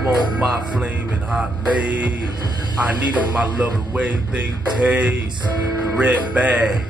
I want my flaming hot babe. I need them, I love the way they taste. The red bag,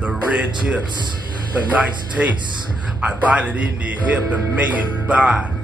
the red chips, the nice taste. I bite it in the hip and make it by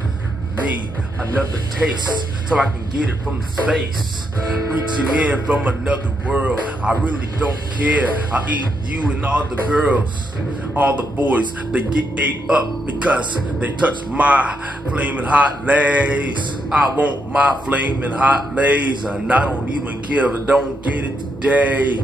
me another taste so I can get it from the space. Reaching in from another world. I really don't care. I eat you and all the girls, all the boys. They get ate up because they touch my flaming hot Lay's. I want my flaming hot Lay's, and I don't even care if I don't get it today.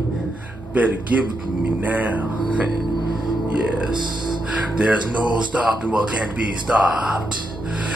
Better give it to me now. yes. There's no stopping what can't be stopped.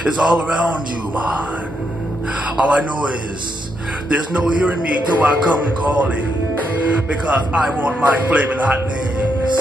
It's all around you, man. All I know is there's no hearing me till I come calling. Because I want my flaming hot Lay's.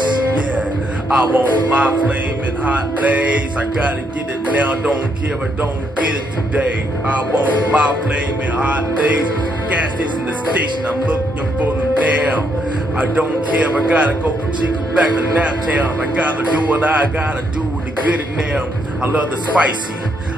Yeah, I want my flaming hot Lay's. I gotta get it now. Don't care I don't get it today. I want my flaming hot Lay's. Gas station, the station. I'm looking for now. I don't care if I gotta go from Chico back to Naptown. I gotta do what I gotta do to get it now. I love the spicy.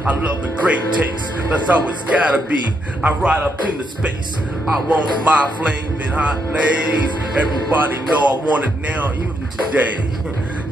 I love the great taste. That's how it's gotta be. I ride up into space. I want my flame flaming hot Lay's. Everybody know I want it today.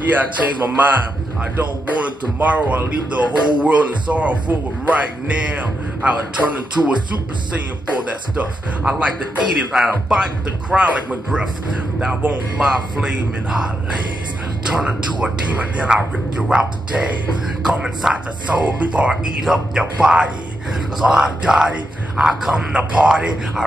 yeah, I changed my mind. I don't want it tomorrow. I leave the whole world in sorrow for it right now. I would turn into a super saiyan for that stuff. I like to eat it. I bite the crown like McGruff. I want my flaming hot Lay's. Turn into a demon, then I rip you out today. Come inside the soul before I eat up your body. Cause all I got it, I come to party. I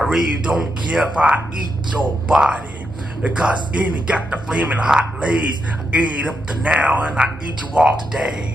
really don't care if I eat your body. Because Amy got the flaming hot Lay's. I eat up to now and I eat you all today.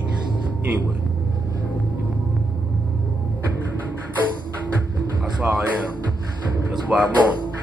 Anyway. That's how I am. That's why I want.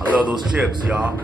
I love those chips, y'all.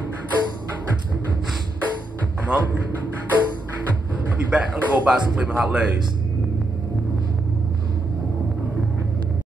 I'm hungry. I'll be back. I'll go buy some flaming hot Lay's.